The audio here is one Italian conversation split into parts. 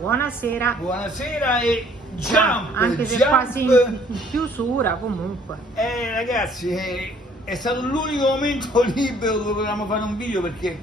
Buonasera. Buonasera e jump! Anche se jump. quasi in chiusura comunque. Eh ragazzi, eh, è stato l'unico momento libero dove potevamo fare un video perché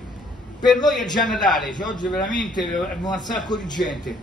per noi è già Natale, cioè oggi veramente abbiamo un sacco di gente.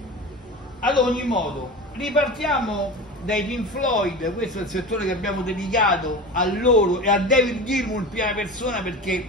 Ad ogni modo, ripartiamo dai Pink Floyd, questo è il settore che abbiamo dedicato a loro e a David Gilmour prima persona perché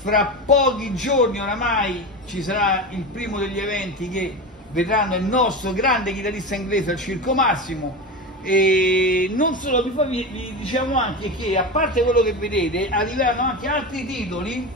fra pochi giorni oramai ci sarà il primo degli eventi che vedranno il nostro grande chitarrista inglese al Circo Massimo e non solo, vi, vi, diciamo anche che a parte quello che vedete arriveranno anche altri titoli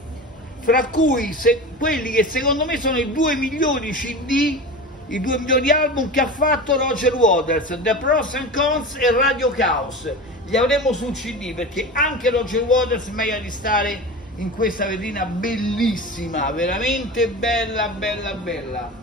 fra cui se, quelli che secondo me sono i due migliori CD i due migliori album che ha fatto Roger Waters, The Pros and Cons e Radio Chaos. Li avremo sul CD perché anche Roger Waters merita di stare in questa vetrina bellissima, veramente bella, bella, bella.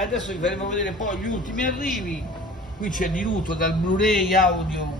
Adesso vi faremo vedere poi gli ultimi arrivi. Qui c'è di tutto dal Blu-ray audio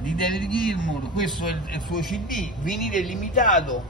di David Gilmour, questo è il suo CD, vinile limitato,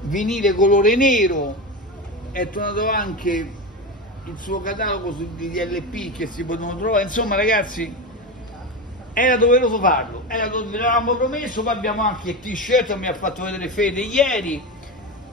vinile colore nero, è tornato anche il suo catalogo su DLP che si potevano trovare. Insomma ragazzi era doveroso farlo. Era dove l'avevamo promesso. Poi abbiamo anche t-shirt mi ha fatto vedere Fede ieri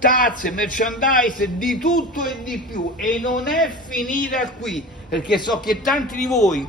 tazze, merchandise di tutto e di più. E non è finita qui perché so che tanti di voi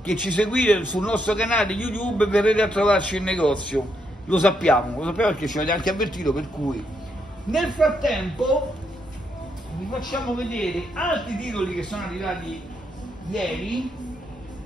che ci seguite sul nostro canale YouTube verrete a trovarci in negozio. Lo sappiamo, lo sappiamo perché ci avete anche avvertito per cui nel frattempo vi facciamo vedere altri titoli che sono arrivati ieri,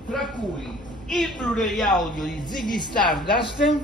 tra cui il Blu-ray audio di Ziggy Stardust,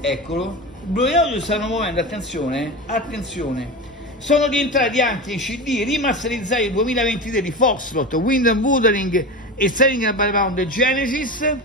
eccolo, Blu-ray audio stanno muovendo, attenzione, attenzione, sono rientrati anche i CD rimasterizzati 2023 di Foxtrot, Wind and Wuthering e Selling by Pound e Genesis,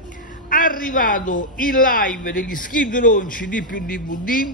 arrivato il live degli Skid Launch di più DVD,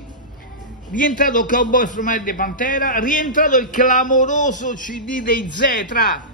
rientrato Cowboys from di Pantera, rientrato il clamoroso CD dei Zetra,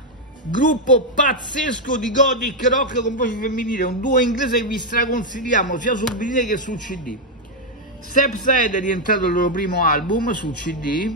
gruppo pazzesco di gothic rock con voce femminile, un duo inglese che vi straconsigliamo sia sul vinile che sul CD. Stepside è rientrato il loro primo album sul CD.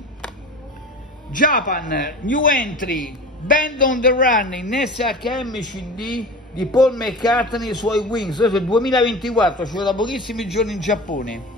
Japan, New Entry, Band on the Run in SHM CD di Paul McCartney e i suoi Wings, questo è il 2024, cioè da pochissimi giorni in Giappone.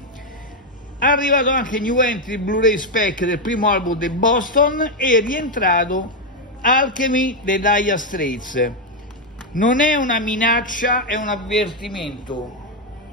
È arrivato anche New Entry Blu-ray Spec del primo album di Boston e è rientrato Alchemy dei Dire Straits. Non è una minaccia, è un avvertimento.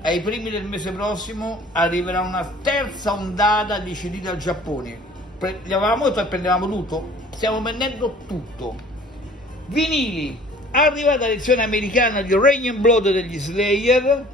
Ai primi del mese prossimo arriverà una terza ondata di CD dal Giappone. Pre- gli avevamo detto e prendevamo tutto? Stiamo prendendo tutto. Vinili, arrivata l'edizione americana di Rain and Blood degli Slayer,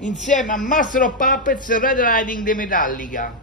insieme a Master of Puppets e Red Riding dei Metallica.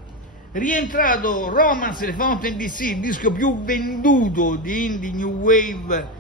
Rientrato Romance The Fountain DC, il disco più venduto di indie new wave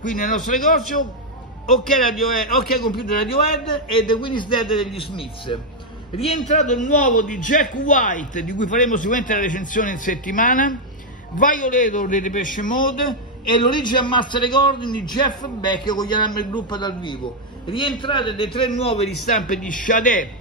qui nel nostro negozio, OK, Radiohead, OK Computer Radiohead e The is Dead degli Smiths. Rientrato il nuovo di Jack White, di cui faremo sicuramente la recensione in settimana, Violator di Depeche Mode e l'Original Master Recording di Jeff Beck con gli Alarm Group dal vivo rientrate le tre nuove ristampe di Sade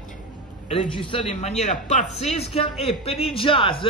registrate in maniera pazzesca e per il jazz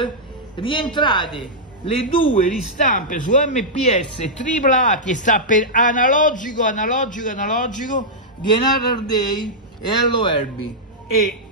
rientrate le due ristampe su MPS AAA che sta per analogico, analogico, analogico di Another Day e Hello Herbie. E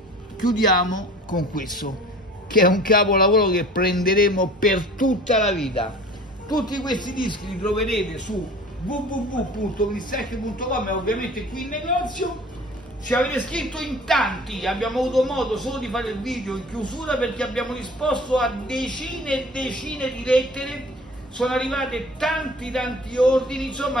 chiudiamo con questo che è un capolavoro che prenderemo per tutta la vita. Tutti questi dischi li troverete su www.mistecche.com e ovviamente qui in negozio ci avete scritto in tanti abbiamo avuto modo solo di fare il video in chiusura perché abbiamo risposto a decine e decine di lettere. Sono arrivate tanti tanti ordini. Insomma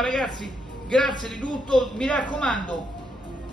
ragazzi grazie di tutto. Mi raccomando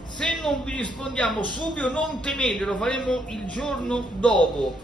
se non vi rispondiamo subito non temete lo faremo il giorno dopo.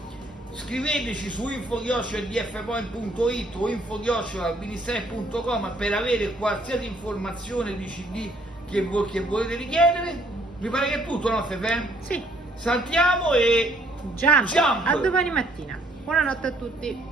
Scriveteci su info-dfpoint.it o info-ministeri.com per avere qualsiasi informazione di cd che, vo che, volete richiedere mi pare che è tutto no Fefe? Sì. Saltiamo e jump. a domani mattina. Buonanotte a tutti